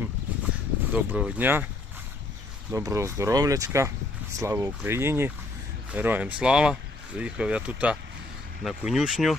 Всім доброго дня, доброго здоров'ячка, слава Україні, героям слава. Заїхав я тут на конюшню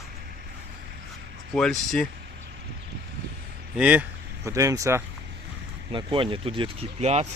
в Польщі. І подивимося на коні. Тут є такий пляц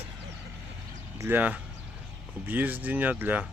для об'їждження, для е,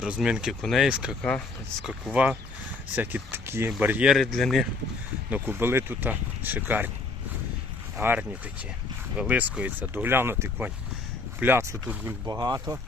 розминки коней, скака, скакува, всякі такі бар'єри для них. Ну, кубили тут шикарні. Гарні такі. Вилискуються, доглянути конь. Пляцу тут їм багато.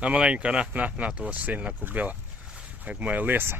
А маленька на, на, на того сильна кубила, як моя лиса.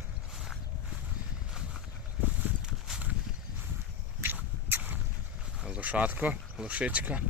Лошадко, лошичка.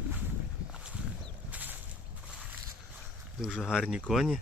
Дуже гарні коні.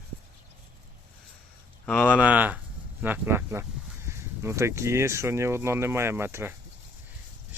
Але на, на, на, на. Ну такі, що ні одного немає метра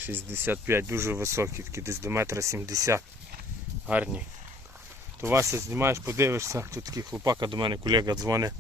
65, дуже високі, такі десь до метра 70. Гарні. То Вася знімаєш, подивишся, тут такий хлопака до мене колега дзвонить.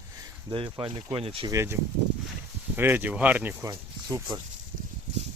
Де є файні коні чи видів? Видів, гарні коні, супер.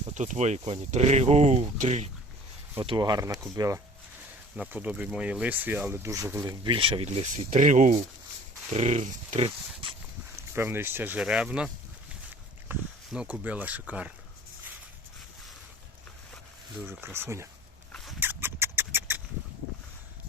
Ото твої коні. Три, у, три. Ото гарна кобила. Наподобі моєї лисої, але дуже більша від лисої. Три, у, три, три. Певний ще жеребна. Ну, кубила шикарна. Дуже красуня.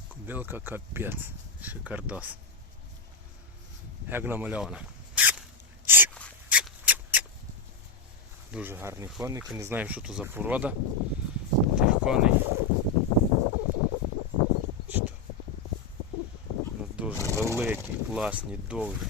Кубилка капець. Шикардос. Як намальована. Дуже гарні коники, не знаємо що то за порода тих коней. Ну, дуже великі, класні, довгі.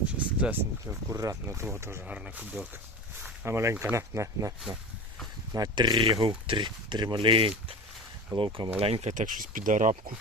Чистесенько, акуратно, того теж гарна кубилка. А маленька, на, на, на, на. На три, три, три маленька. Головка маленька, так щось під арабку.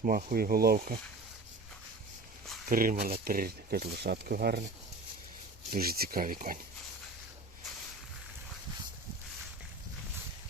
Смахує головка. Тримала три, лошадка гарна. Дуже цікавий конь.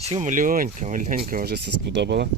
Що маленька, маленька, вже все сподобала.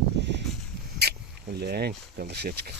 Маленька лошечка.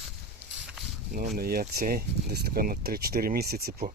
Ну, не я цей. Десь така на 3-4 місяці по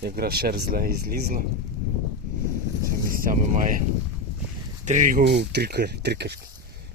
якраз шерсть злізла. Місцями має. Три гу, трикер.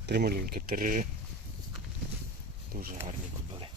три малюнки, три. Дуже гарні кобили.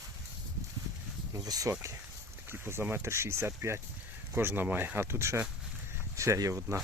Ну високі. Такі поза метр 65 кожна має. А тут ще, ще є одна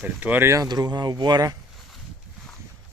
територія, друга убора.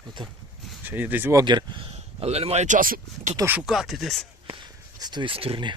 Ото ще є десь огір. Але немає часу то шукати десь з тої сторони.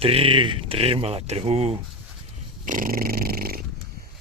Три, три мала, тригу.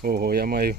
Ого, я маю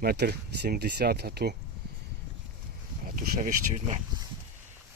метр сімдесят, а то а то ще вище від мене.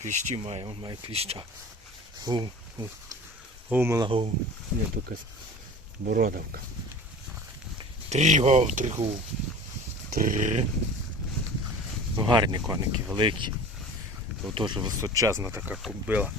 Кліщі має, він має кліща. Гу, гу. Гу, мала гу. Ні, то бородавка. Три гу, три. Ну, гарні коники, великі. То теж височезна така кобила.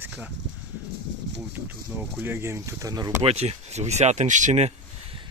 Васька. Був тут одного колеги, він тут на роботі з Гусятинщини.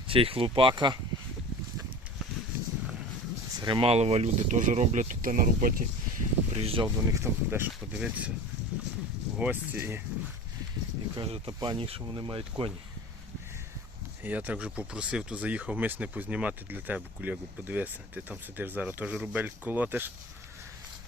Цей хлопака. З Грималова люди теж роблять тут на роботі. Приїжджав до них там дещо подивитися в гості і, і каже, та пані, що вони мають коні. І я також попросив, то заїхав мисне познімати для тебе, колегу, подивися. Ти там сидиш зараз теж рубель колотиш.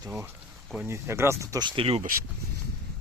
То коні. Якраз то що ти любиш.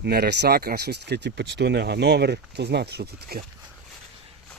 Не рисак, а щось таке, типу, чи то не Гановер, то знати, що тут таке.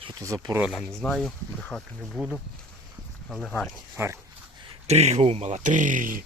Що то за порода, не знаю, брехати не буду. Але гарні, гарні. Три гумала, три.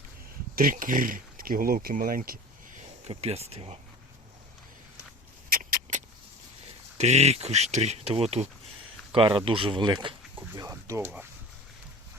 Три кир. Такі головки маленькі. Капець його. Три куш, три. Того тут кара дуже велика. Кобила довга.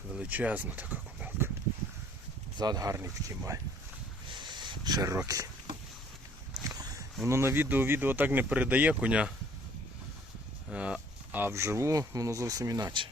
Величезна така кобилка. Зад гарний такий має. Широкий. Воно на відео відео так не передає коня, е, а вживу воно зовсім інакше.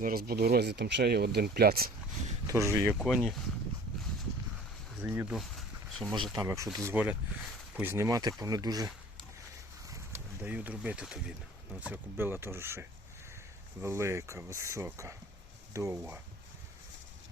Зараз по дорозі там ще є один пляц. Теж є коні. Заїду. Що може там, якщо дозволять познімати, бо вони дуже дають робити то відео. Ну ця кобила теж ще велика, висока, довга.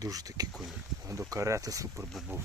Дуже такі коні. До карети супер був.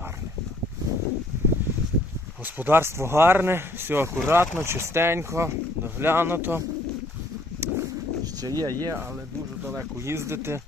Гарний. Господарство гарне, все акуратно, чистенько, доглянуто. Ще є, є, але дуже далеко їздити.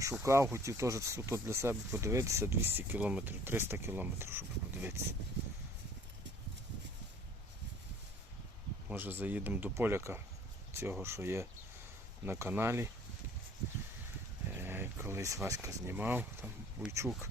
Шукав, хотів теж суто для себе подивитися 200 кілометрів, 300 кілометрів, щоб подивитися. Може заїдемо до поляка цього, що є на каналі. Е, Колись Васька знімав, там Буйчук.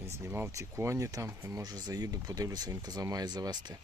Він знімав ці коні там. І може заїду, подивлюся, він казав, має завести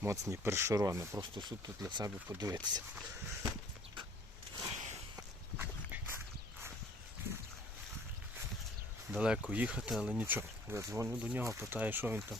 моцні першерони. Просто суто для себе подивитися. Далеко їхати, але нічого. Я дзвоню до нього, питаю, що він там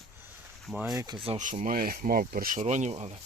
має. Казав, що має, мав першеронів, але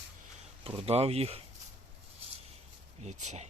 продав їх. І це.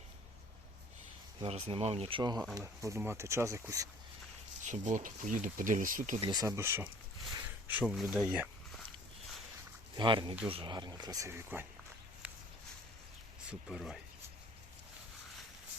Зараз не мав нічого, але буду мати час якусь суботу, поїду, подивлюсь суто для себе, що, що в людей є. Гарні, дуже гарні, красиві коні. Суперой.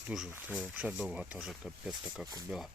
Дуже, взагалі довга теж капець така кобила.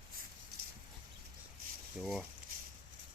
Всього,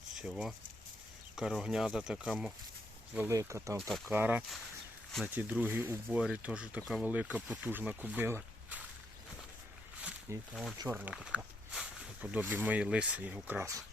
всього. Карогняда така велика, там та кара. На тій другій уборі теж така велика, потужна кобила. І та вон чорна така. Наподобі моєї лисої украс.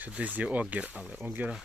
Ще десь є огір, але огіра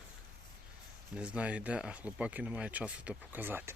не знаю де, а хлопаки не мають часу то показати.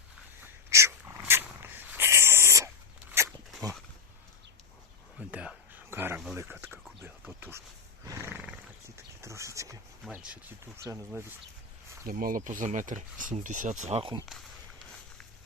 О. Да, кара велика така кубила, потужна. А ті такі трошечки менше, ті тут вже не знайду. Де мало поза метр 70 з гаком.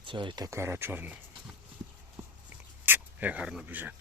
Ця і та кара чорна. Як гарно біже.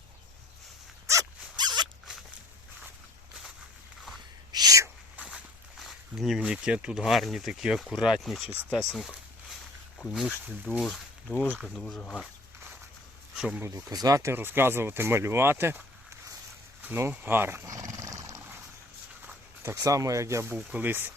Днівники тут гарні, такі акуратні, чистесенько. Конюшні дуже, дуже, дуже гарні. Що буду казати, розказувати, малювати. Ну, гарно. Так само, як я був колись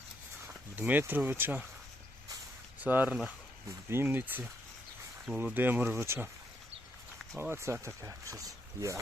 в Дмитровича, Царна, в Вінниці, Володимировича. Але це таке щось є.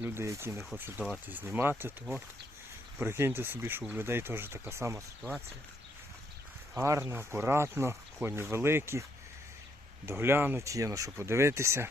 Люди, які не хочуть давати знімати, то прикиньте собі, що в людей теж така сама ситуація. Гарно, акуратно, коні великі, доглянуті, є на що подивитися.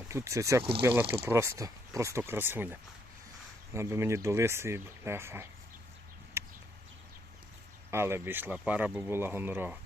А тут ця, ця кобила то просто, просто красуня. Вона би мені до лисої бляха. Але б йшла, пара би була гонорова.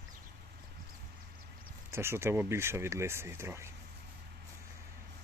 Це що того більше від лисої трохи.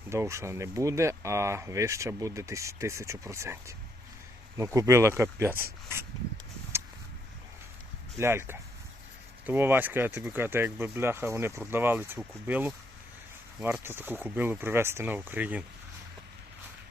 Довша не буде, а вища буде тисяч- тисячу процентів. Ну купила капець. Лялька. Того Васька, я тобі кажу, якби бляха вони продавали цю кубилу, варто таку кубилу привезти на Україну.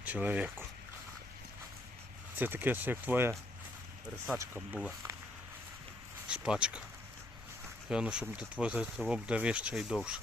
Чоловіку. Це таке, що як твоя рисачка була. Шпачка. Певно, щоб до твого буде вища і довша.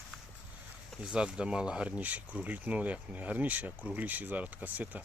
І зад буде мала гарніші круглі, ну як не гарніші, а кругліші зараз така сита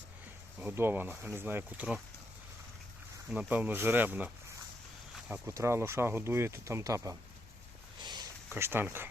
годована. Не знаю котро. Напевно жеребна. А котра лоша годує, то там та певно. Каштанка.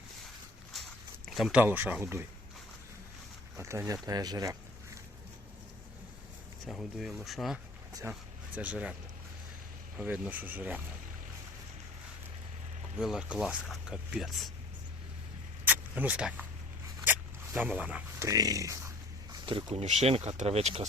Там та лоша годує. А та ні, та є жеребна. Ця годує лоша, а ця, ця жеребна. Видно, що жеребна. Кобила класна, капець. А ну стань. На Милана. Три. Три конюшинка, травичка.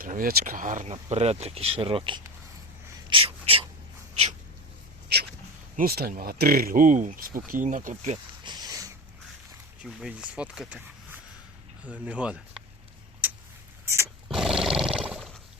Травичка гарна, перед такий широкий. Чу, чу, чу, чу. Ну стань, мала. Три. У, спокійно, капець. Хотів би її сфоткати, але не годен.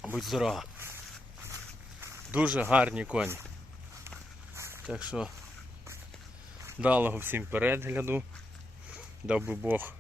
Будь здорова. Дуже гарні коні. Так що далого всім перегляду. Дав би Бог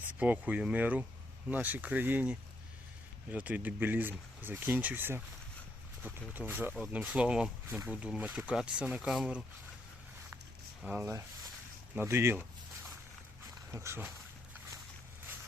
спокою, миру в нашій країні. Вже той дебілізм закінчився. Тобто вже одним словом не буду матюкатися на камеру. Але надоїло. Так що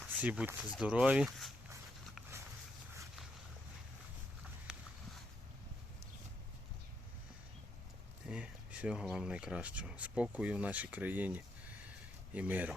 всі будьте здорові. І всього вам найкращого. Спокою в нашій країні і миру.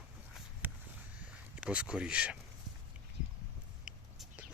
І поскоріше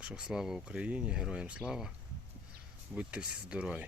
що слава Україні, героям слава. Будьте всі здорові!